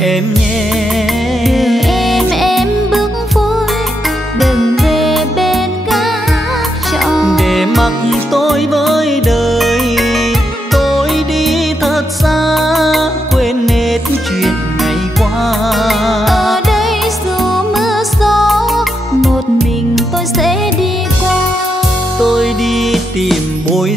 em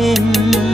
em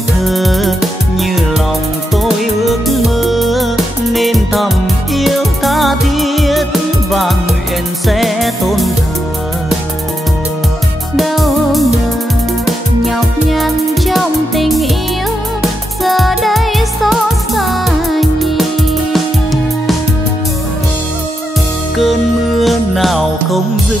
rực.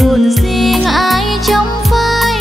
Buồn riêng ai trong phai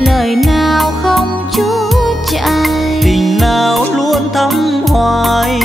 lời nào không chút chạy tình nào luôn thắm hoài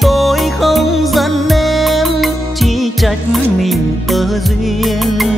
tôi không giận em chỉ trách mình ở duyên.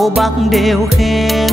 cô bác đều khen.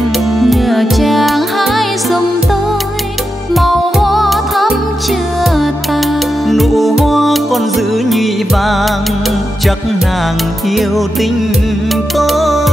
Nhờ chàng hai sông tôi màu hoa thắm chưa tàn. Nụ hoa còn giữ nhị vàng chắc nàng yêu tình tôi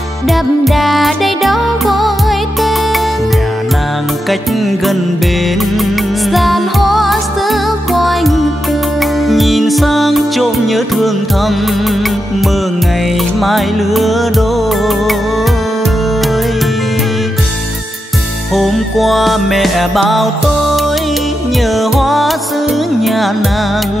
Bao tôi nhờ hoa sứ nhà nàng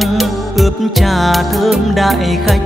ướp trà thơm đại khách.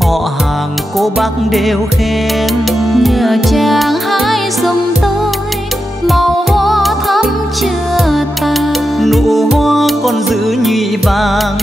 Họ hàng cô bác đều khen. Nhờ chàng hái dùng tôi màu hoa thắm chưa tàn. Nụ hoa còn giữ nhụy vàng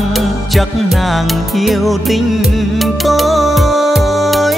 chắc nàng yêu tình tôi.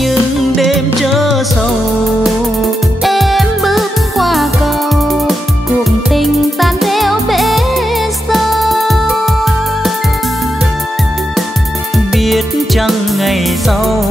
Nhưng đêm chớ sầu sau.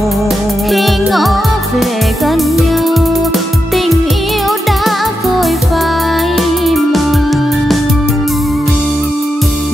Khi ngõ về gần nhau tình yêu đã vội phai màu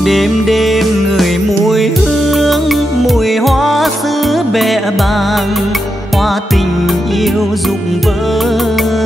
đêm đêm người mùi hương mùi hoa xưa bẹ bàng hoa tình yêu rụng vỡ.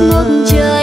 Một trời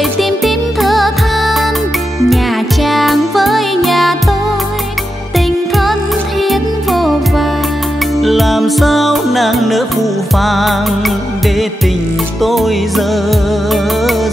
nàng nỡ phụ phàng để tình tôi dở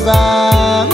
dang.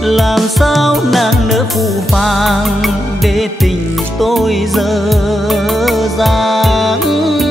Làm sao nàng nỡ phụ phàng để tình tôi dở dang?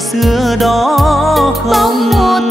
xưa đó không? Một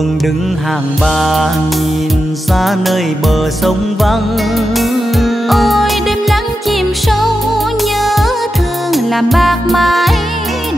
buồn đứng hàng ba nhìn xa nơi bờ sông vắng. Ôi đêm lắng chìm sâu nhớ thương làm bạc mãi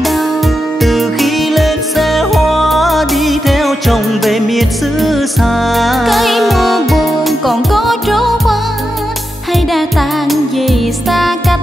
đầu. Từ khi lên xe hoa đi theo chồng về miệt xứ xa. Cây mưa buồn còn có trố qua hay đã tan về xa cách.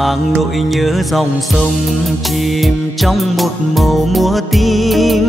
mang nỗi nhớ dòng sông chìm trong một màu mùa tím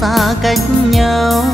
xa cách nhau.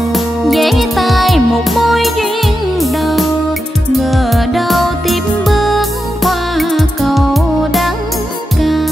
Dễ tay một mối duyên đầu ngờ đâu tiếp bước qua cầu đắng cay.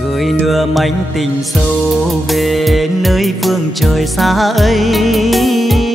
Người nửa mảnh tình sâu về nơi phương trời xa ấy.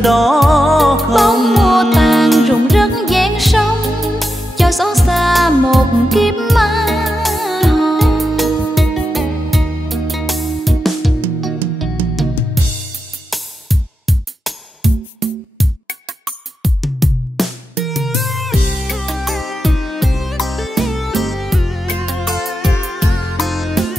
mưa đó.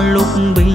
lúc bình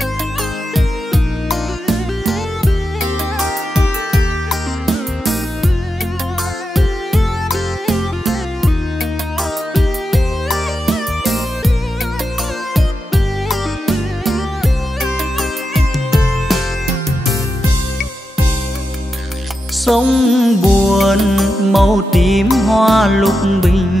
màu tím hoa lục bình.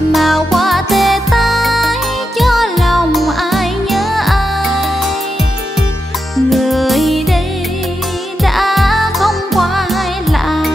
Mà hoa tê tái cho lòng ai nhớ ai? Người đây đã không quay lại.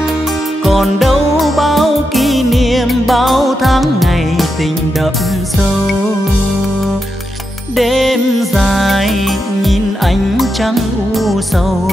Còn đâu bao kỷ niệm bao tháng ngày tình đậm sâu. Đêm dài nhìn ánh trăng u sầu.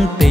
ante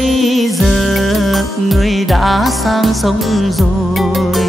bây giờ người đã sang sông rồi.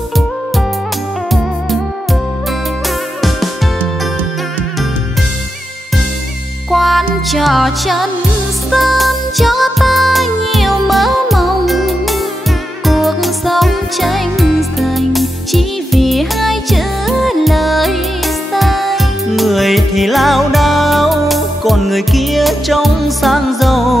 còn người kia trong sang giàu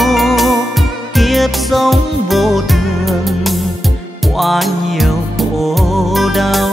kiếp sống vô thường quá nhiều khổ đau.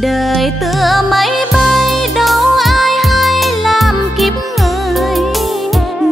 Đời tựa mấy bay đâu ai hay làm kiếp người.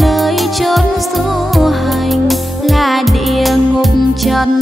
Nơi chốn du hành là địa ngục trần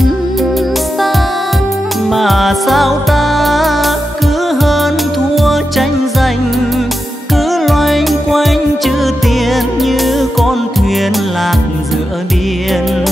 gian. Mà sao ta quên lạc giữa biển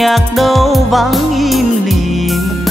nhạc đâu vắng im lìm.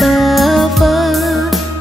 Bơ vơ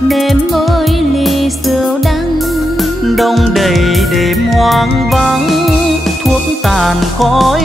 nếm môi ly rượu đắng. Đông đầy đêm hoang vắng thuốc tàn khói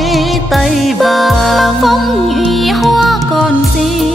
tay vàng. Phong nhụy hoa còn gì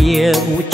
kia u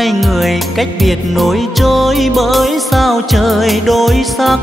hai người cách biệt nối trôi bởi sao trời đôi sắc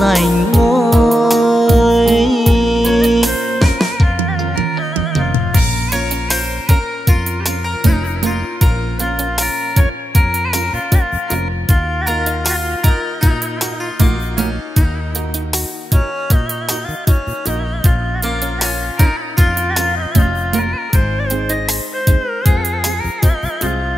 rành ngôi.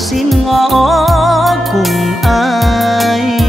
Xin ngõ cùng ai.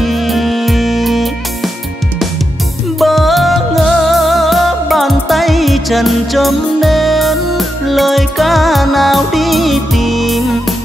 Bỡ ngỡ bàn tay trần chấm nên lời ca nào đi tìm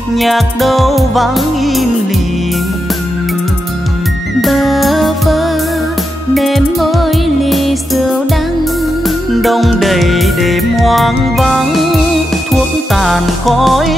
nhạc đâu vắng im lìm. Bơ vơ mềm môi ly rượu đắng đông đầy đêm hoang vắng tàn khói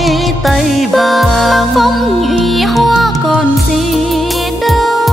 tay vàng. Phong nhụy hoa còn gì đâu.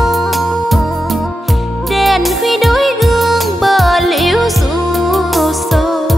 Đèn khuy đối gương bờ liễu ru sâu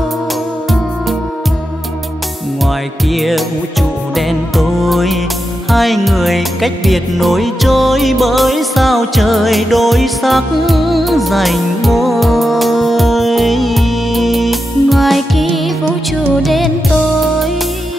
ngoài kia vũ trụ đen tối hai người cách biệt nối trôi bởi sao trời đôi sắc dành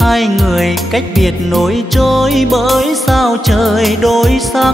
hai người cách biệt nối trôi bởi sao trời đôi sắc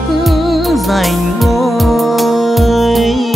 dành ngôi.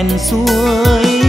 Hẹn suối.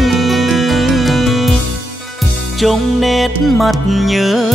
Trông nét mặt nhớ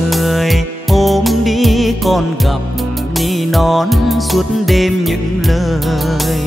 người hôm đi còn gặp ni non suốt đêm những lời.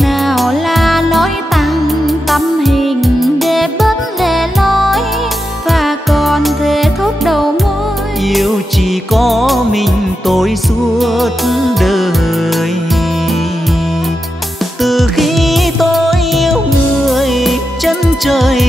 Nào là nói tăng tâm hình để bớt lẻ loi và còn thể thốt đầu môi. Yêu chỉ có mình tôi suốt đời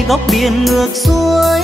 góc biển ngược xuôi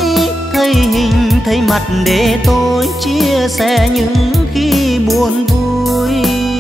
thấy hình thấy mặt để tôi chia sẻ những khi buồn vui.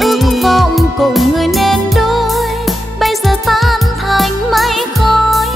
Ước vọng cùng người nên đôi bây giờ tan thành mây khói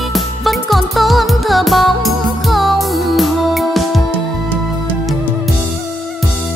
vẫn còn tôn thờ bóng không hồn.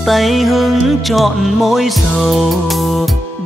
Tay hứng chọn môi sầu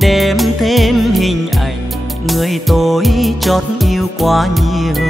đem thêm hình ảnh người tôi chót yêu quá nhiều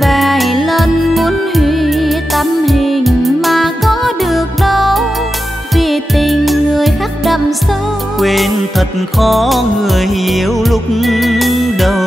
vài lần muốn hủy tâm hình mà có được đâu. Vì tình người khác đậm sâu. Quên thật khó người yêu lúc đầu.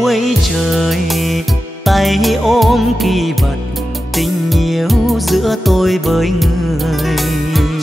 Cuối trời. Tay ôm kỳ vật tình yêu giữa tôi với người.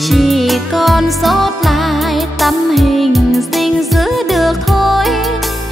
Chỉ còn sót lại tâm hình gìn giữ được thôi.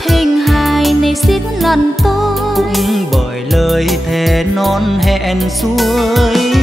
Hình hài này xiết lần tôi. Cũng bởi lời thề non hẹn suối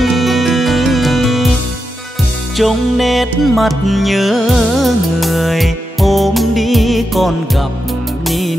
trông nét mặt nhớ người hôm đi còn gặp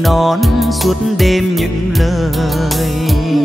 non suốt đêm những lời.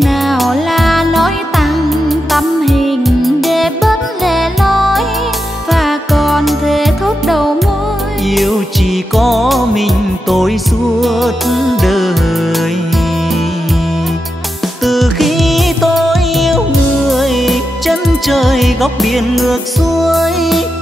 Nào là nói tăng tâm hình để bớt lẻ loi và còn thể thốt đầu môi. Yêu chỉ có mình tôi suốt đời. Từ khi tôi yêu người góc biển ngược xuôi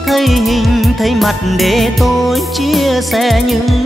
thấy hình thấy mặt để tôi chia sẻ những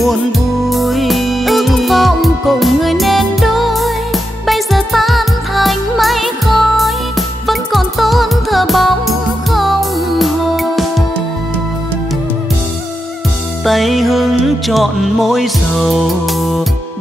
buồn vui. Ước vọng cùng người nên đôi. Bây giờ tan thành mây khói vẫn còn tôn thờ bóng không hồn. Tay hứng chọn môi sầu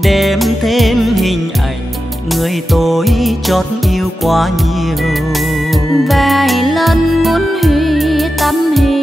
đem thêm hình ảnh người tôi chót yêu quá nhiều. Vài lần muốn hủy tâm hình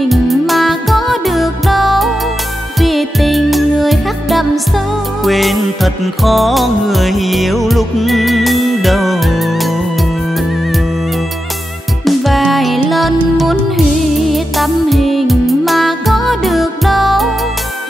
vì tình người khác đậm sâu. Quên thật khó người yêu lúc đầu. Vài lần muốn hủy tâm hình mà có được đâu.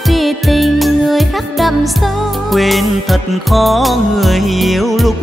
Vì tình người khác đậm sâu. Quên thật khó người yêu lúc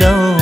đầu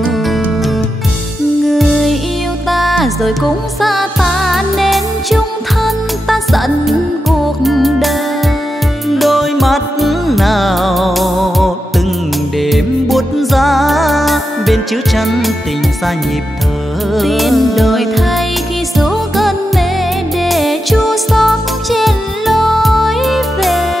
chữ chăn tình xa nhịp thở. Tiền đổi thay khi số cơn mê để chua xót trên lối về.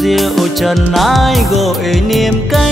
Rượu trần ai gọi niềm cay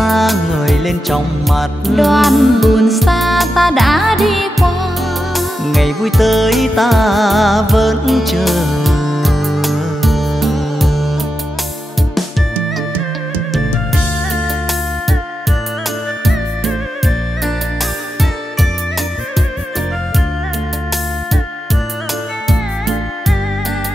xa người lên trong mặt. Đoàn buồn xa ta đã đi qua. Ngày vui tới ta vẫn chờ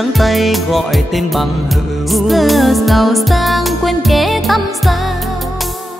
trắng tay gọi tên bằng hữu. Giờ giàu sang quên kế tâm sao.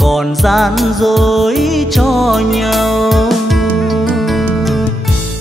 Còn gian dối cho nhau.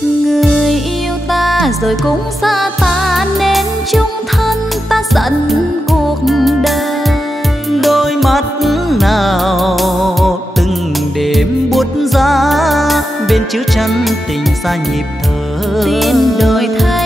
Người yêu ta rồi cũng xa ta nên chung thân ta giận nào từng đêm buốt giá bên chữ chăn tình xa nhịp thở. Tiền đổi thay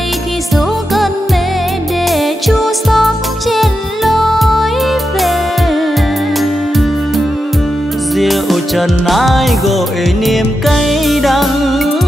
trần ai gọi niềm cay đắng.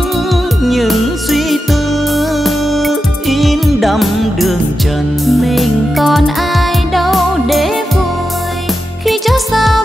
Những suy tư in đậm đường trần. Mình còn ai đâu để vui khi chót xa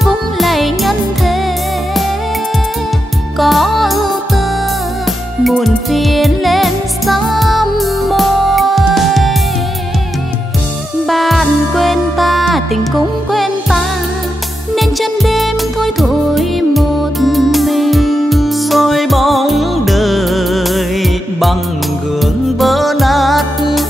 nhân thế. Có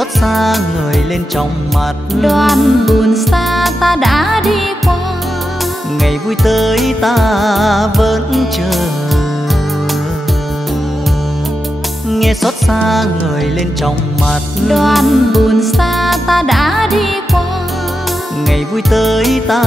xót xa người lên trong mặt. Đoàn buồn xa ta đã đi qua. Ngày vui tới ta vẫn chờ. Nghe xót xa người lên trong mặt. Đoàn buồn xa ta đã đi qua. Ngày vui tới ta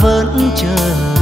vẫn chờ.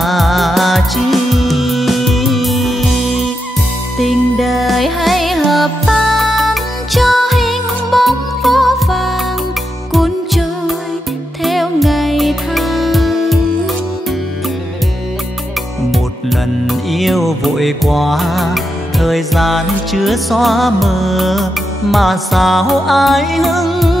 thái hưng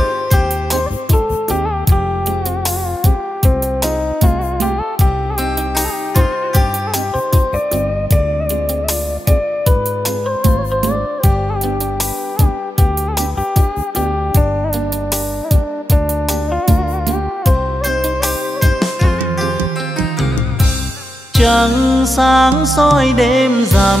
trăng sáng soi đêm rằm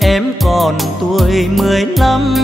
em còn tuổi mười lăm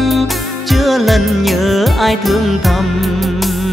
chưa lần nhớ ai thương thầm.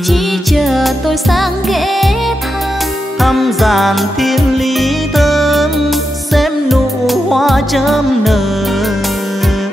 Chỉ chờ tôi sang ghé thăm. Thăm giàn thiên lý thơm xem nụ hoa chớm nở.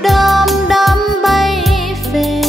Đom đóm bay về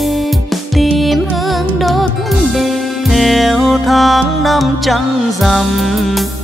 tìm hương đốt đèn. Theo tháng năm trăng rằm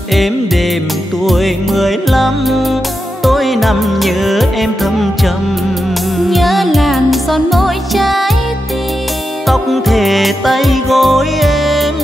êm đềm tuổi mười lăm tôi nằm nhớ em thâm trầm. Nhớ làn son môi trái tim. Tóc thề tay gối em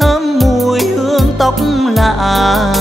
thơm mùi hương tóc lạ.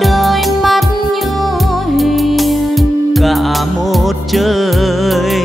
Đôi mắt nhu huyền. Cả một trời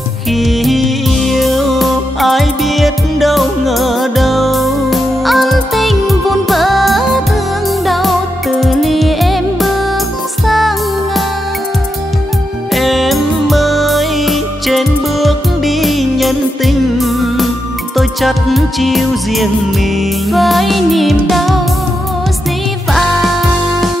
chắt chiêu riêng mình. Với niềm đau dĩ vãng.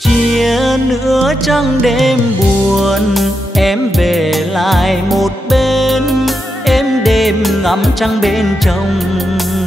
Chia nữa trăng đêm buồn em về lại một bên. Em đêm ngắm trăng bên trong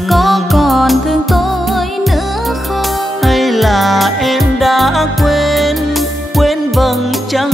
có còn thương tôi nữa không? Hay là em đã quên quên vầng trăng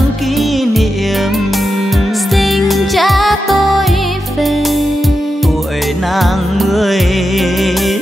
nàng mười.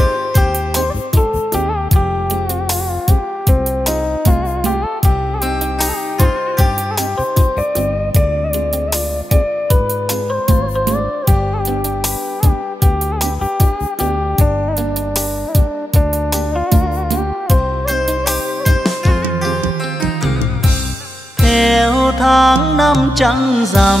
Trăng rằm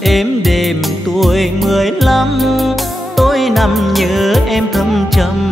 êm đềm tuổi mười lăm. Tôi nằm nhớ em thâm trầm.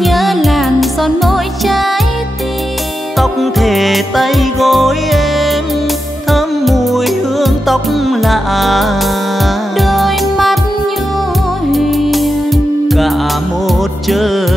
Nhớ làn son môi trái tim. Tóc thề tay gối em thơm mùi hương tóc lạ. Đôi mắt nhu huyền. Cả một trời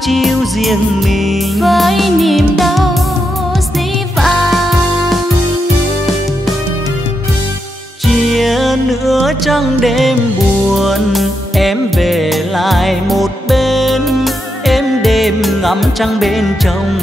chiêu riêng mình. Với niềm đau dĩ vãng. Chia nữa trăng đêm buồn em về lại một bên. Em đêm ngắm trăng bên trong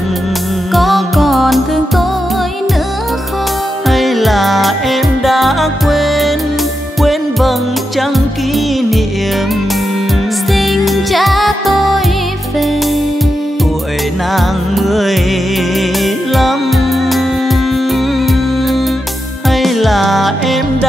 có còn thương tôi nữa không? Hay là em đã quên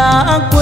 em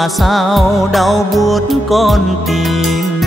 mà sao đau buốt con tim?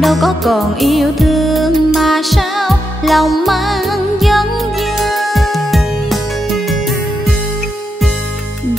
Đâu có còn yêu thương mà sao lòng mang vấn vương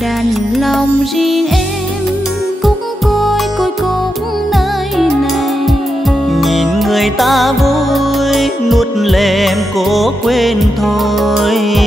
đành lòng riêng em cũng côi côi cũng nơi này. Nhìn người ta vui nuốt lệ em cố quên thôi.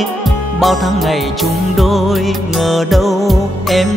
Bao tháng ngày chung đôi ngờ đâu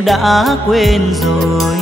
em đã quên rồi.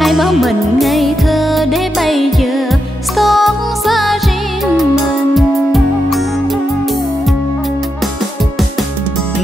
Ai bảo mình ngây thơ để bây giờ xót xa riêng mình?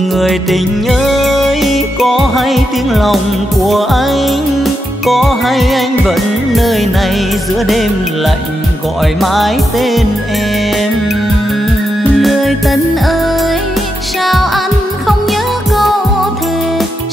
Người tình ơi có hay tiếng lòng của anh? Có hay anh vẫn nơi này giữa đêm lạnh gọi mãi tên em? Người tình ơi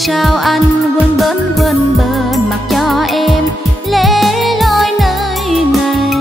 sao anh quên bến quên bờ mặc cho em lẻ loi nơi này.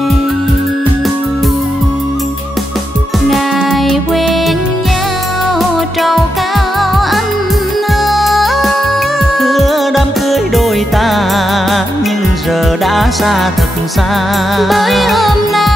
Ngày quen nhau trầu cao anh ơi. Hứa đám cưới đôi ta nhưng giờ đã xa thật xa. Bởi hôm nay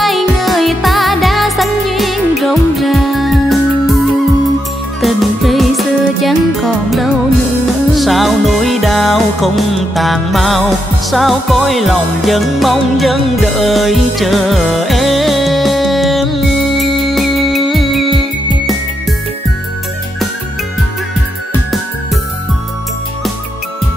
sao nỗi đau không tàn mau? Sao cõi lòng vẫn mong vẫn đợi chờ em?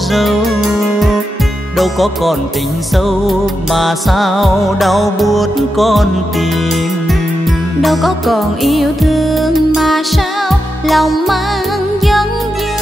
Dâu đâu có còn tình sâu mà sao đau buốt con tim đâu có còn yêu thương mà sao lòng mang vấn vương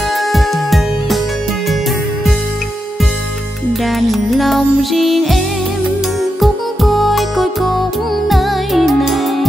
đành lòng riêng em cũng côi côi cũng nơi này.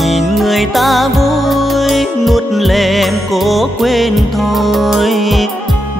Nhìn người ta vui nuốt lệ em cố quên thôi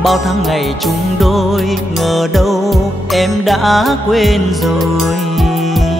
bao tháng ngày chung đôi ngờ đâu em đã quên rồi.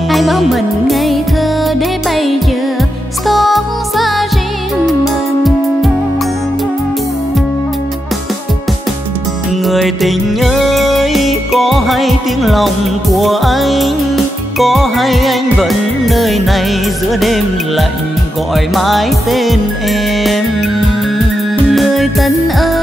Ai bảo mình ngây thơ để bây giờ xót xa riêng mình? Người tình ơi có hay tiếng lòng của anh? Có hay anh vẫn nơi này giữa đêm lạnh gọi mãi tên em? Người tình ơi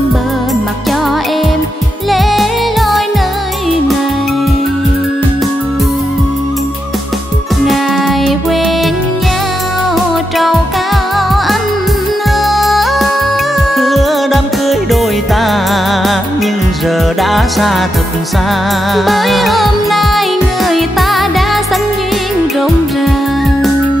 giờ đã xa thật xa. Bởi hôm nay người ta đã sanh duyên rộn ràng.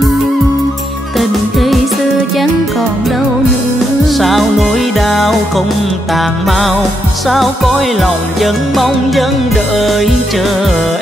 Tình khi xưa chẳng còn đâu nữa. Sao nỗi đau không tàn mau? Sao cõi lòng vẫn mong vẫn đợi chờ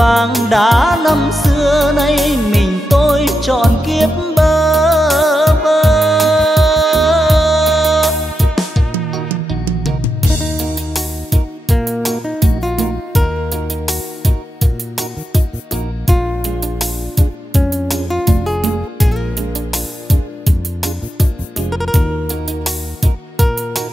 vàng đã năm xưa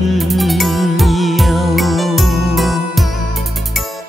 nhiều.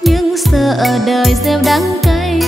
Nhưng sợ đời gieo đắng cay,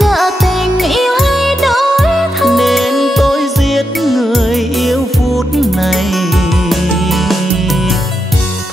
sợ tình yêu hay đổi thay nên tôi giết người yêu phút này.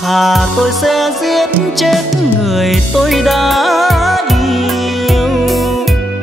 Thà tôi sẽ giết chết người tôi đã yêu.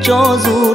Cho dù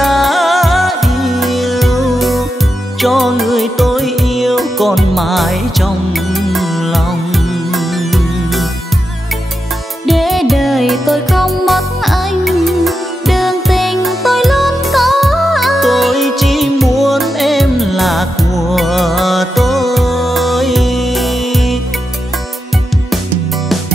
đã yêu. Cho người tôi yêu còn mãi trong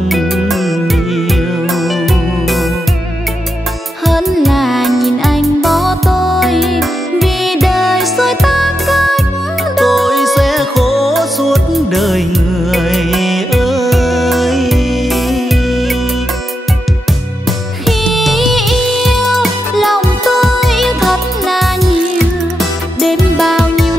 mountain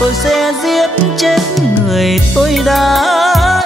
tôi sẽ giết chết người tôi đã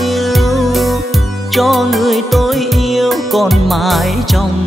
yêu. Cho người tôi yêu còn mãi trong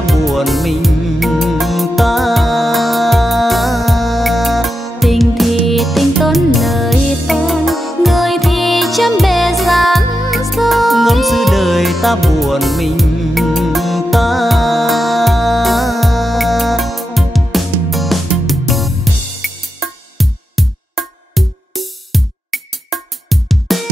buồn mình.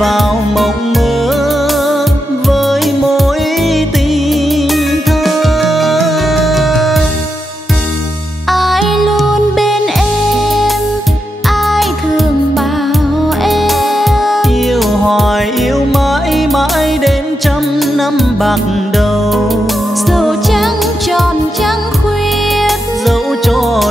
Vào mộng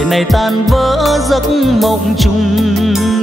Đời này tan vỡ giấc mộng chung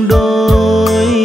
đôi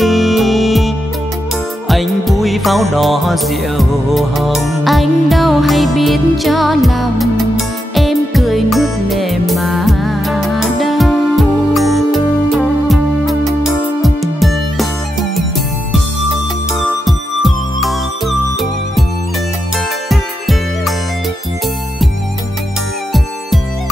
anh vui pháo đỏ rượu hồng anh đâu hay biết cho là.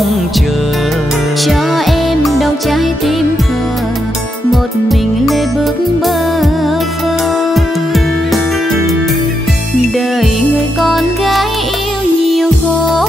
Mong chờ. Cho em đau trái tim thờ một mình lê bước bơ vơ. Đời người con gái yêu nhiều khổ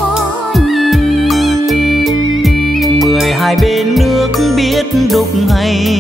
mười hai bên nước biết đục hay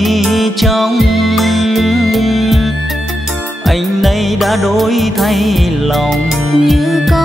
trong. Anh nay đã đổi thay lòng. Như con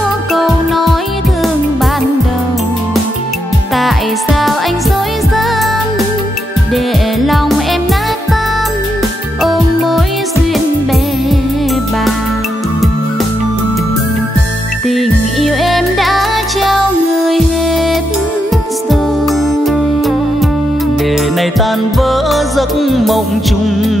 giấc mộng chung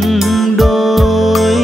đôi.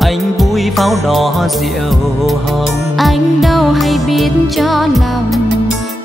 Anh vui pháo đỏ rượu hồng. Anh đâu hay biết cho lòng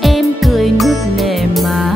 em cười nuốt lệ mà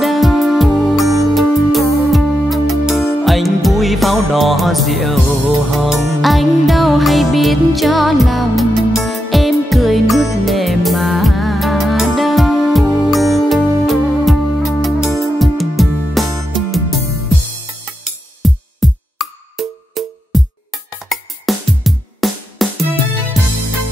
đâu anh vui pháo đỏ rượu hồng. Anh đâu hay biết cho lòng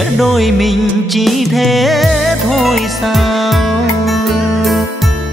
nghĩa đôi mình chỉ thế thôi sao?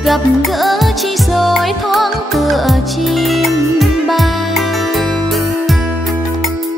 Gặp gỡ chỉ rồi thoáng tựa chim bao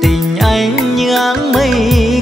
tình anh như áng mây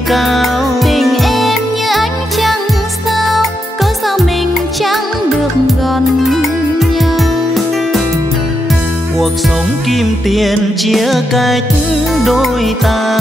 cao. Tình em như ánh trăng sao? Cớ sao mình chẳng được gần nhau? Cuộc sống kim tiền chia cách đôi ta.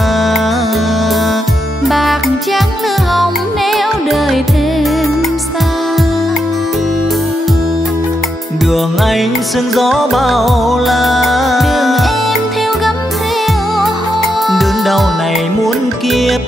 Bạc anh sương gió bao la. Đường em theo gấm theo hoa. Đớn đau này muốn kiếp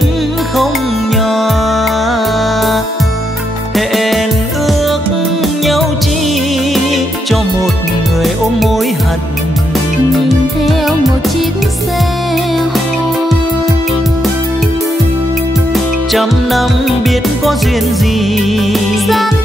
không nhỏ hẹn ước nhau chi cho một người ôm mối hận. Nhìn theo một chiếc xe hoa trăm năm biết có duyên gì. Gian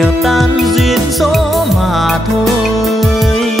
thiệp tan duyên số mà thôi.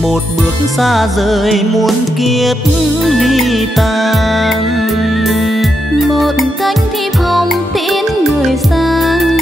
Một bước xa rời muôn kiếp ly tan một cánh thiệp hồng tiễn người sang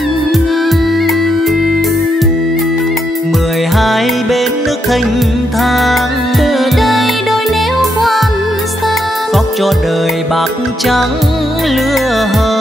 mười hai bên nước thanh thang. Từ đây đôi nếu quan xa khóc cho đời bạc trắng lưa hồng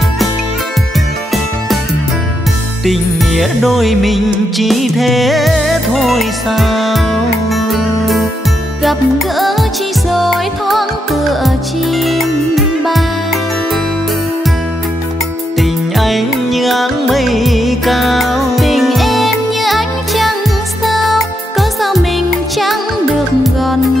được gần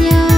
nhau.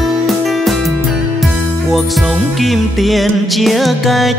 Cuộc sống kim tiền chia cách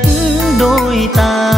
đôi ta.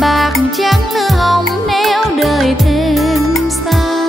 Bạc trắng lư hồng nếu đời thêm xa.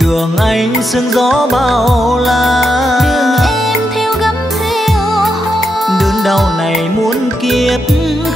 Đường anh sương gió bao la. Đường em theo gấm theo hoa. Đớn đau này muốn kiếp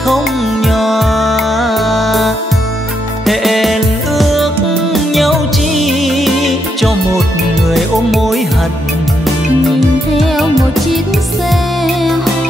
không nhỏ một người ôm mối hận. Nhìn theo một chiếc xe hoa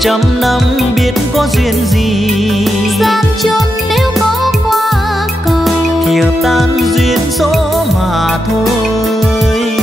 trăm năm biết có duyên gì. Gian chôn nếu có qua cầu. Thiệp tan duyên số mà thôi.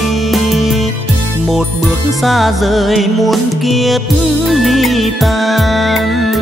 Một bước xa rời muôn kiếp ly tan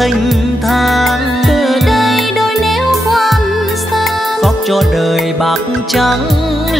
thanh thang. Từ đây đôi nếu quan xa khóc cho đời bạc trắng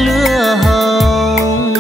lưa hồng.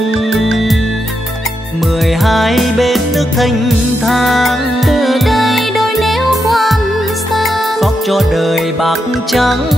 Mười hai bên nước thanh thang. Từ đây đôi nếu quan xa khóc cho đời bạc trắng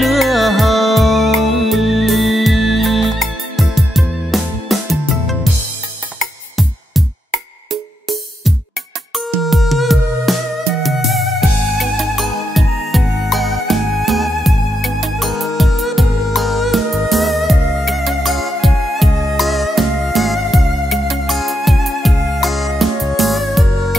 lưa hồng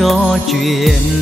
cho chuyện